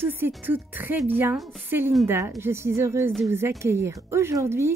tous et toutes très bien, c'est Linda. Je suis heureuse de vous accueillir aujourd'hui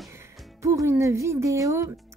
pour une vidéo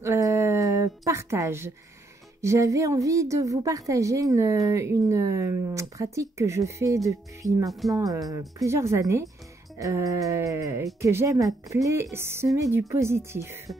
euh, partage. J'avais envie de vous partager une, euh, pratique que je fais depuis maintenant euh, plusieurs années, que j'aime appeler semer du positif.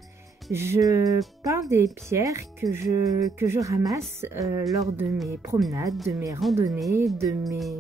Je peins des pierres que je, que je ramasse lors de mes promenades, de mes randonnées, de mes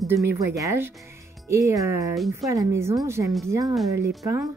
de mes voyages. Et euh, une fois à la maison, j'aime bien euh, les peindre,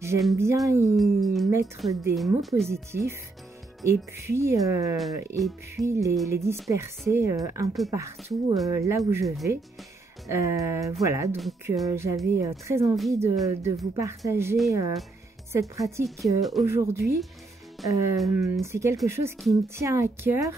j'aime bien y mettre des mots positifs et puis, euh, et puis les, disperser un peu partout là où je vais. voilà, donc j'avais très envie de, de vous partager cette pratique aujourd'hui. C'est quelque chose qui me tient à cœur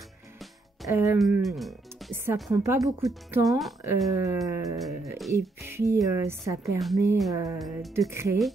ça prend pas beaucoup de temps euh, et puis euh, ça permet euh, de créer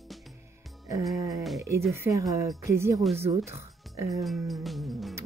et de faire plaisir aux autres.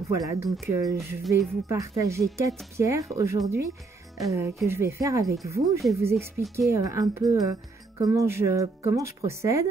voilà, donc je vais vous partager quatre pierres aujourd'hui que je vais faire avec vous. Je vais vous expliquer un peu comment, je, comment je procède.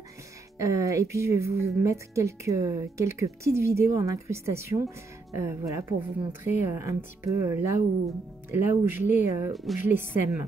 et puis je vais vous mettre quelques, quelques petites vidéos en incrustation euh, voilà, pour vous montrer euh, un petit peu euh, là où, là où, je les, sème.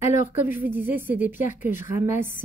Alors, comme je vous disais, c'est des pierres que je ramasse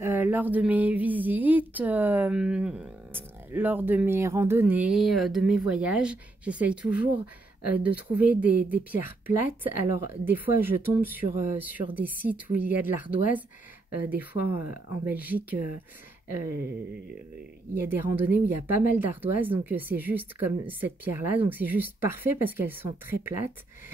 lors de mes visites, lors de mes randonnées, de mes voyages. J'essaye toujours de trouver des, pierres plates. Alors, des fois, je tombe sur, sur des sites où il y a de l'ardoise. des fois, en Belgique, il y a des randonnées où il y a pas mal d'ardoises, donc euh, c'est juste comme cette pierre-là, donc c'est juste parfait parce qu'elles sont très plates.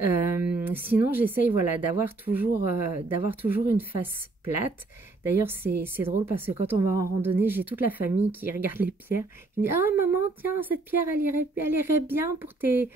Euh, sinon, j'essaye voilà, d'avoir toujours, d'avoir toujours une face plate. D'ailleurs, c'est drôle parce que quand on va en randonnée, j'ai toute la famille qui regarde les pierres. Qui me dit Ah, maman, tiens, cette pierre, elle irait, elle irait bien pour tes,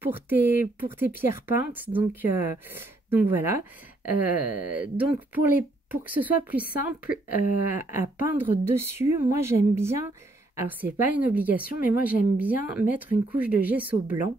pour tes, pour tes pierres peintes. Donc, donc voilà. donc, pour les pour que ce soit plus simple euh, à peindre dessus, moi j'aime bien, alors c'est pas une obligation, mais moi j'aime bien mettre une couche de gesso blanc.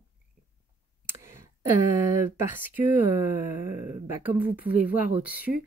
Euh, parce que, euh, bah, comme vous pouvez voir au-dessus,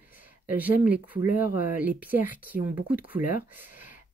j'aime les couleurs, les pierres qui ont beaucoup de couleurs.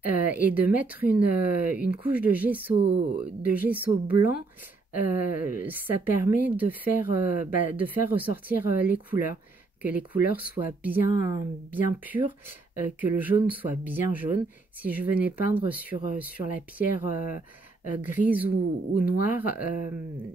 et de mettre une, couche de gesso, de gesso blanc, ça permet de faire, bah, de faire ressortir les couleurs que les couleurs soient bien, bien pures, euh, que le jaune soit bien jaune. Si je venais peindre sur, euh, sur la pierre euh, grise ou, noire,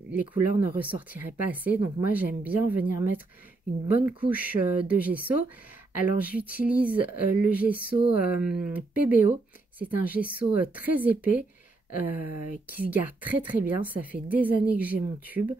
les couleurs ne ressortiraient pas assez. Donc moi j'aime bien venir mettre une bonne couche de gesso. Alors j'utilise le gesso PBO, c'est un gesso très épais qui se garde très très bien. Ça fait des années que j'ai mon tube,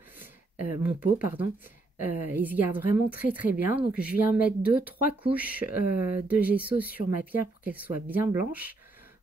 mon pot pardon. Euh, il se garde vraiment très très bien. Donc je viens mettre deux, trois couches euh, de gesso sur ma pierre pour qu'elle soit bien blanche.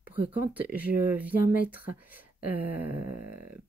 Pour que quand je viens mettre, euh,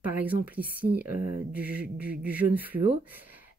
par exemple ici, du, jaune fluo,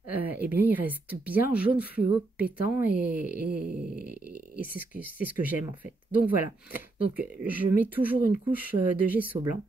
eh bien il reste bien jaune fluo pétant et, c'est ce que, ce que j'aime en fait. Donc voilà, donc je mets toujours une couche de gesso blanc.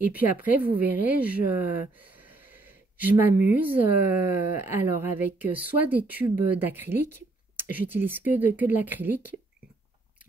Et puis après, vous verrez, je je m'amuse euh, alors avec euh, soit des tubes d'acrylique, j'utilise que de, que de l'acrylique,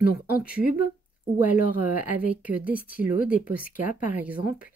donc en tube, ou alors euh, avec des stylos, des Posca par exemple.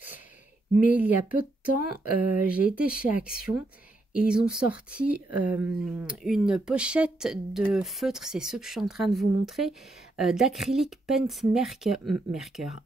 Mais il y a peu de temps, j'ai été chez Action et ils ont sorti une pochette de feutre, c'est ce que je suis en train de vous montrer, d'acrylique paint marker,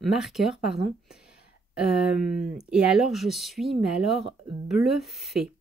marker, pardon, et alors, je suis, mais alors, bluffée.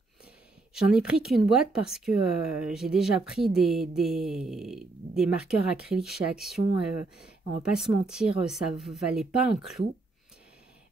J'en ai pris qu'une boîte parce que euh, j'ai déjà pris des, des, marqueurs acryliques chez Action. Euh, on va pas se mentir, ça valait pas un clou.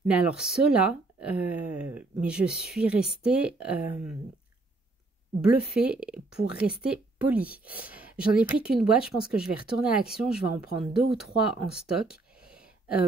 Mais alors ceux-là, mais je suis restée bluffée pour rester polie. J'en ai pris qu'une boîte, je pense que je vais retourner à Action, je vais en prendre deux ou trois en stock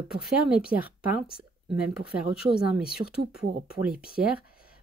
pour faire mes pierres peintes même pour faire autre chose, hein, mais surtout pour, pour les pierres,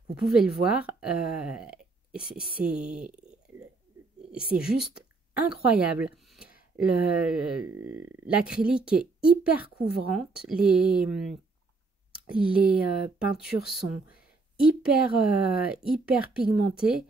vous pouvez le voir, euh, c'est juste incroyable. L'acrylique est hyper couvrante, les, les euh, peintures sont hyper, euh, hyper pigmentées.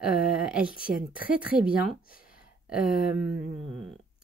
elles tiennent très très bien.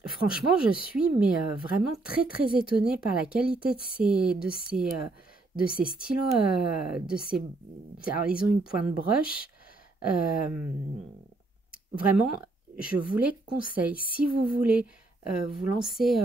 Franchement, je suis mais vraiment très très étonnée par la qualité de ces, de ces, de ces stylos. de ces... Alors, ils ont une pointe broche. vraiment, je vous les conseille. Si vous voulez vous lancer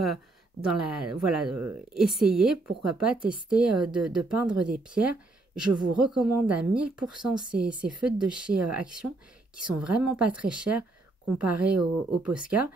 dans la... Voilà, essayer, pourquoi pas tester de, peindre des pierres. Je vous recommande à 1000% ces, ces feutres de chez Action qui sont vraiment pas très chers comparés au, Posca.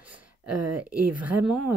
Et vraiment,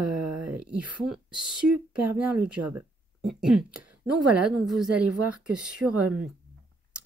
ils font super bien le job. donc voilà, donc vous allez voir que sur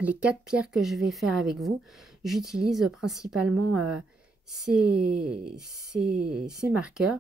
les quatre pierres que je vais faire avec vous, j'utilise principalement ces, ces, marqueurs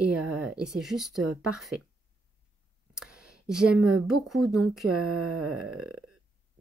euh, et, c'est juste euh, parfait. J'aime beaucoup donc euh,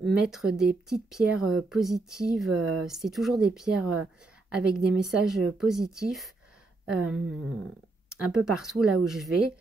mettre des petites pierres positives. c'est toujours des pierres avec des messages positifs un peu partout là où je vais.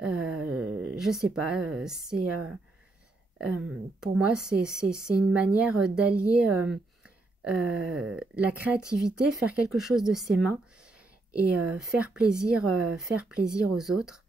je sais pas, c'est pour moi c'est une manière d'allier la créativité, faire quelque chose de ses mains et euh, faire plaisir, euh, faire plaisir aux autres.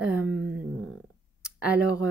Euh, alors,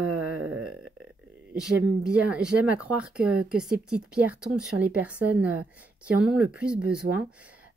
j'aime bien, j'aime à croire que, ces petites pierres tombent sur les personnes qui en ont le plus besoin.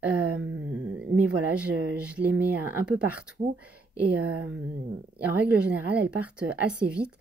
Mais voilà, je, les mets un, peu partout et, en règle générale, elles partent assez vite.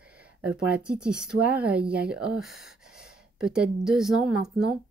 pour la petite histoire, il y a oh, peut-être deux ans maintenant,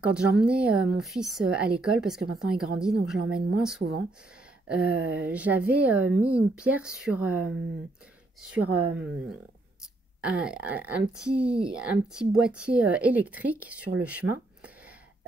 quand j'emmenais euh, mon fils euh, à l'école, parce que maintenant il grandit, donc je l'emmène moins souvent, euh, j'avais mis une pierre sur, un petit boîtier électrique sur le chemin.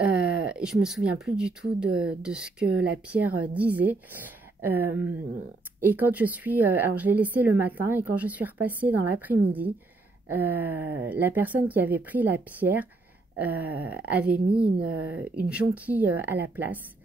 Je me souviens plus du tout de, ce que la pierre disait. et quand je suis, alors je l'ai laissé le matin, et quand je suis repassée dans l'après-midi, la personne qui avait pris la pierre euh, avait mis une, une, jonquille euh, à la place.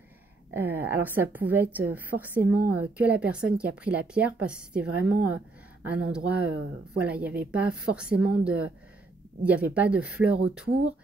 Euh, alors ça pouvait être forcément que la personne qui a pris la pierre parce que c'était vraiment un endroit, voilà, il n'y avait pas forcément de, il n'y avait pas de fleurs autour.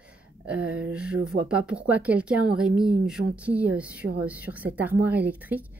Euh, je vois pas pourquoi quelqu'un aurait mis une jonquille sur, sur cette armoire électrique.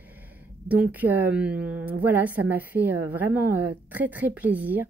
Donc voilà, ça m'a fait vraiment très très plaisir.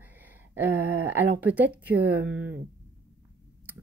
alors peut-être que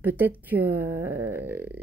Peut-être que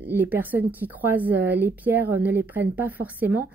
les personnes qui croisent euh, les pierres ne les prennent pas forcément,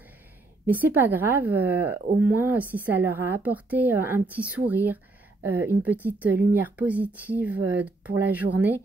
mais c'est pas grave, euh, au moins si ça leur a apporté euh, un petit sourire, une petite lumière positive pour la journée,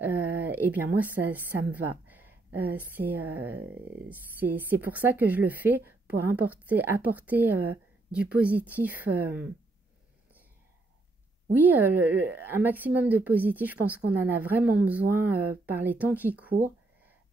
eh bien moi ça, ça me va. c'est pour ça que je le fais, pour apporter, du positif oui, euh, un maximum de positif, je pense qu'on en a vraiment besoin euh, par les temps qui courent.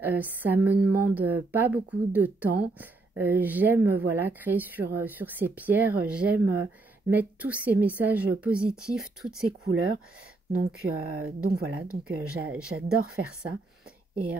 Euh, ça me demande pas beaucoup de temps. j'aime voilà créer sur ces pierres, j'aime mettre tous ces messages positifs, toutes ces couleurs. Donc, donc voilà, donc j'adore faire ça. Et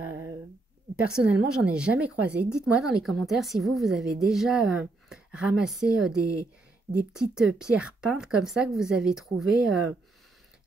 personnellement, j'en ai jamais croisé. Dites-moi dans les commentaires si vous, vous avez déjà ramassé des, des petites pierres peintes comme ça que vous avez trouvées euh,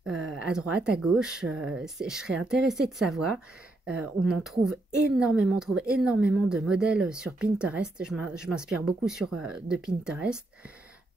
euh, à droite, à gauche. Euh, je serais intéressée de savoir. on m'en trouve énormément, on trouve énormément de modèles sur Pinterest. Je m'inspire beaucoup sur de Pinterest.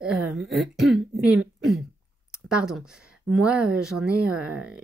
mais, pardon, moi, j'en ai,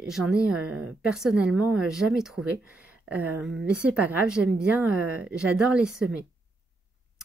j'en ai personnellement jamais trouvé. mais c'est pas grave, j'aime bien, j'adore les semer.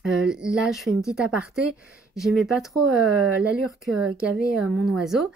Euh, là, je fais une petite aparté. J'aimais pas trop euh, l'allure qu'avait euh, mon oiseau.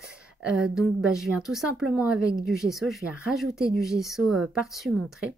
donc, bah, je viens tout simplement avec du gesso. Je viens rajouter du gesso par-dessus mon trait.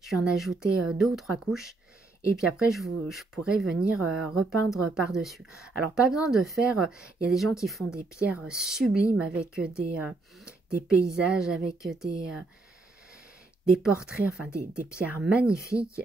Je viens en ajouter deux ou trois couches. Et puis après, je, pourrais venir repeindre par-dessus. Alors, pas besoin de faire... Il y a des gens qui font des pierres sublimes avec des, des paysages, avec des, des portraits, enfin des, pierres magnifiques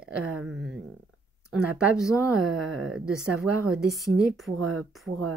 on n'a pas besoin euh, de savoir euh, dessiner pour, euh, pour,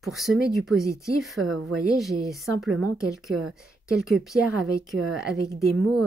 pour semer du positif. vous voyez, j'ai simplement quelques, quelques pierres avec, avec des mots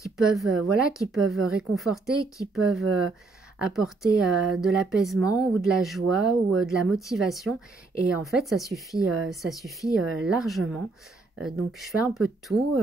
qui peuvent, voilà, qui peuvent réconforter, qui peuvent apporter de l'apaisement ou de la joie ou de la motivation. Et en fait, ça suffit, ça suffit largement. donc, je fais un peu de tout.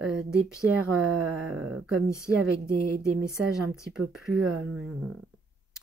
des pierres comme ici avec des, messages un petit peu plus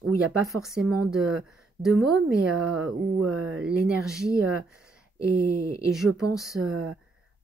où il n'y a pas forcément de, de mots, mais où l'énergie et, je pense,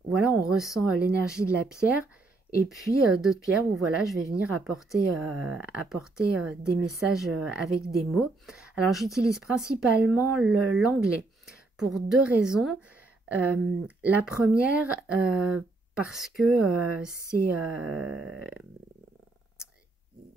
voilà, on ressent l'énergie de la pierre. Et puis d'autres pierres où voilà, je vais venir apporter, apporter des messages avec des mots. Alors j'utilise principalement l'anglais pour deux raisons. la première, parce que c'est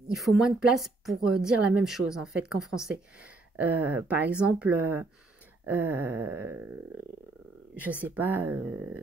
il faut moins de place pour dire la même chose en fait qu'en français. par exemple, euh, je sais pas,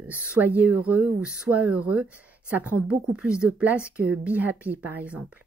soyez heureux ou sois heureux, ça prend beaucoup plus de place que be happy par exemple.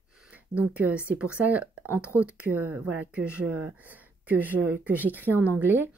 Donc c'est pour ça, entre autres, que voilà que je que je que j'écris en anglais.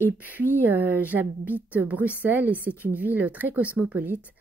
Et puis j'habite Bruxelles et c'est une ville très cosmopolite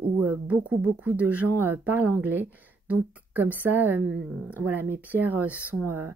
où beaucoup beaucoup de gens parlent anglais. Donc comme ça, voilà, mes pierres sont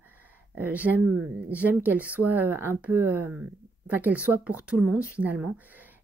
euh, j'aime j'aime qu'elle soit euh, un peu euh, enfin qu'elle soit pour tout le monde finalement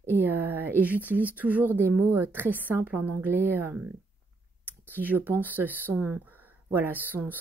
et, j'utilise toujours des mots très simples en anglais qui je pense sont voilà sont,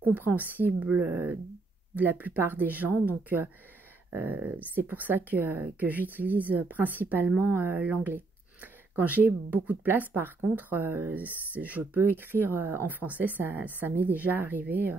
compréhensibles de la plupart des gens. Donc c'est pour ça que, que j'utilise principalement l'anglais. Quand j'ai beaucoup de place par contre je peux écrire en français. Ça, m'est déjà arrivé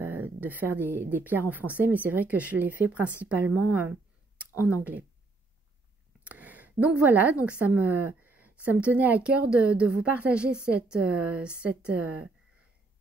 euh, de faire des, pierres en français, mais c'est vrai que je les fais principalement euh, en anglais. Donc voilà, donc ça me, ça me tenait à cœur de, vous partager cette... Euh, cette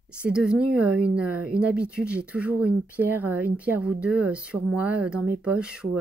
c'est devenu une, une habitude, j'ai toujours une pierre, une pierre ou deux sur moi, dans mes poches ou,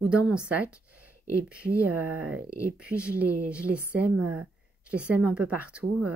dans mon sac. Et puis, et puis je, les, je, les sème, je les sème un peu partout.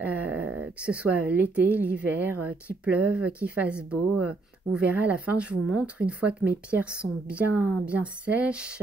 Euh, que ce soit l'été, l'hiver, euh, qu'il pleuve, qu'il fasse beau. Euh, vous verrez à la fin, je vous montre, une fois que mes pierres sont bien, bien sèches,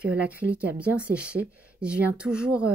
que l'acrylique a bien séché, je viens toujours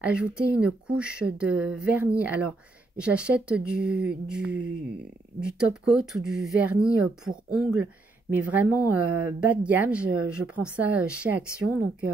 ajouter une couche de vernis. Alors, j'achète du, du, top coat ou du vernis pour ongles, mais vraiment bas de gamme. Je, prends ça chez Action, donc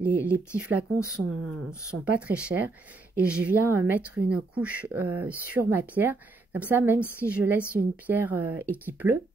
les, petits flacons sont, sont pas très chers et je viens euh, mettre une couche euh, sur ma pierre. Comme ça, même si je laisse une pierre euh, et qu'il pleut,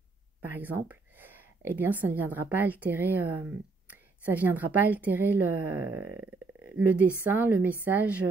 par exemple, eh bien, ça ne viendra pas altérer, ça viendra pas altérer le, dessin, le message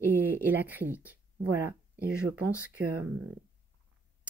et, et l'acrylique. Voilà. Et je pense que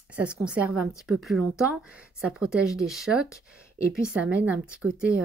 ça se conserve un petit peu plus longtemps, ça protège des chocs et puis ça amène un petit côté,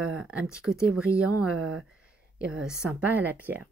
côté brillant sympa à la pierre.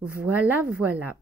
Voilà, voilà.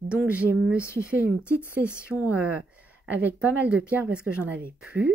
Donc je me suis fait une petite session euh, avec pas mal de pierres parce que j'en avais plus.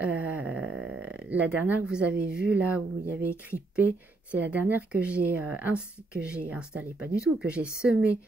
Euh, la dernière que vous avez vue là où il y avait écrit P, c'est la dernière que j'ai euh, installée, pas du tout, que j'ai semée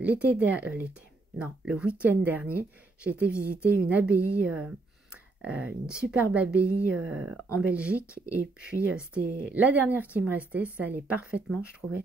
l'été l'été, non, le week-end dernier. J'ai été visiter une abbaye, une superbe abbaye en Belgique, et puis c'était la dernière qui me restait. Ça allait parfaitement, je trouvais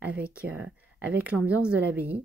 avec, euh, avec l'ambiance de l'abbaye.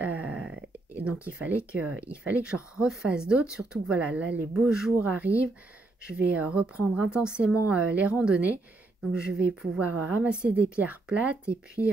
Euh, et donc il fallait que, il fallait que je refasse d'autres, surtout que voilà, là les beaux jours arrivent, je vais euh, reprendre intensément les randonnées, donc je vais pouvoir ramasser des pierres plates et puis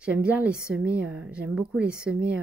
j'aime bien les semer, j'aime beaucoup les semer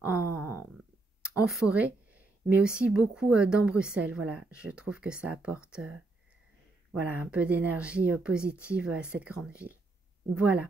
en, en, forêt, mais aussi beaucoup dans Bruxelles, voilà, je trouve que ça apporte voilà, un peu d'énergie positive à cette grande ville. Voilà.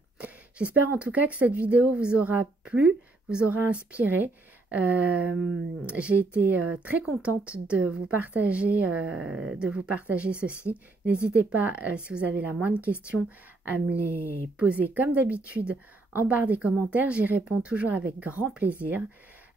J'espère en tout cas que cette vidéo vous aura plu, vous aura inspiré. Euh, j'ai été euh, très contente de vous partager, euh, de vous partager ceci. N'hésitez pas, si vous avez la moindre question, à me les poser comme d'habitude en barre des commentaires. J'y réponds toujours avec grand plaisir.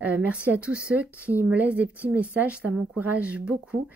merci à tous ceux qui me laissent des petits messages, ça m'encourage beaucoup.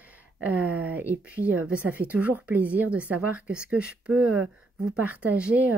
et puis, ben, ça fait toujours plaisir de savoir que ce que je peux vous partager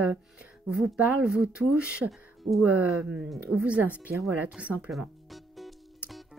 vous parle, vous touche euh, ou, vous inspire, voilà, tout simplement.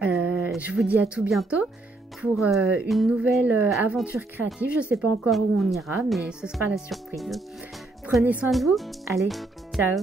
Euh, je vous dis à tout bientôt pour une nouvelle aventure créative. Je ne sais pas encore où on ira, mais ce sera la surprise. Prenez soin de vous. Allez, ciao